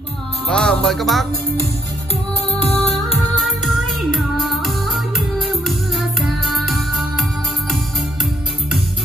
Vâng, mời các bác.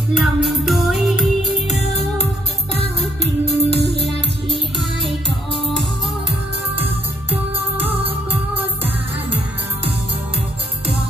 Nào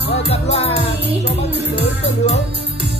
Vâng, loa cho bác chị tới tuần hướng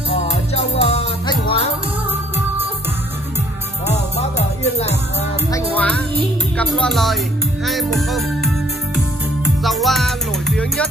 ở trong uh, Thanh Hóa. Vâng, bác ở Yên Lạc, Cặp loa lời 210 Dòng loa nổi tiếng nhất.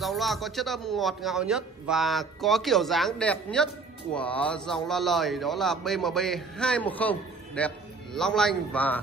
Dòng loa có chất âm ngọt ngào nhất Và có kiểu dáng đẹp nhất của dòng loa lời Đó là BMB 210 Đẹp, long lanh và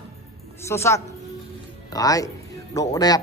xuất sắc. Đấy, độ đẹp.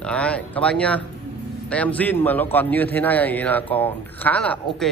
Đấy, các anh nhá. Tem zin mà nó còn như thế này là còn khá là ok.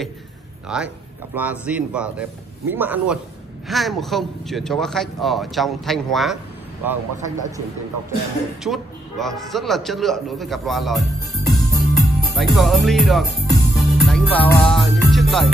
Đấy, cặp loa zin và đẹp mỹ mãn luôn. 210 chuyển cho bác khách ở trong Thanh Hóa. Vâng, bác khách đã chuyển tiền cọc cho em một chút. Vâng, rất là chất lượng đối với cặp loa lời. Đánh vào âm ly được. Đánh vào uh, những chiếc đẩy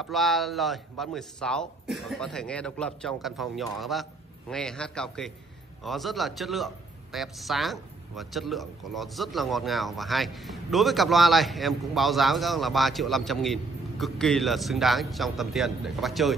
Cặp loa lời bán 16 Có thể nghe độc lập trong căn phòng nhỏ các bác. Nghe hát karaoke Nó rất là chất lượng, Tép sáng Và chất lượng của nó rất là ngọt ngào và hay. Đối với cặp loa này, em cũng báo giá với các bác là 3 triệu 500 nghìn. Cực kỳ là xứng đáng trong tầm tiền để các bác chơi.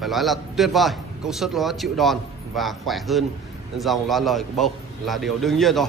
Phải nói là tuyệt vời, Công suất nó chịu đòn và khỏe hơn dòng loa lời của Bâu Là điều đương nhiên rồi.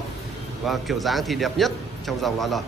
Và kiểu dáng thì đẹp nhất trong dòng loa lời.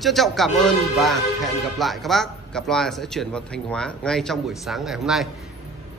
Trân trọng cảm ơn và hẹn gặp lại các bác. Cặp loa sẽ chuyển vào Thanh Hóa ngay trong buổi sáng ngày hôm nay.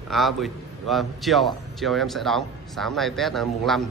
À, buổi vâng, chiều ạ, chiều em sẽ đóng. Sáng nay test là mùng 5.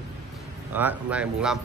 Đấy, hôm nay là mùng 5.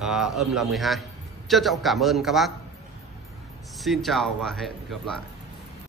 À, âm là 12. Trân trọng cảm ơn các bác. Xin chào và hẹn gặp lại.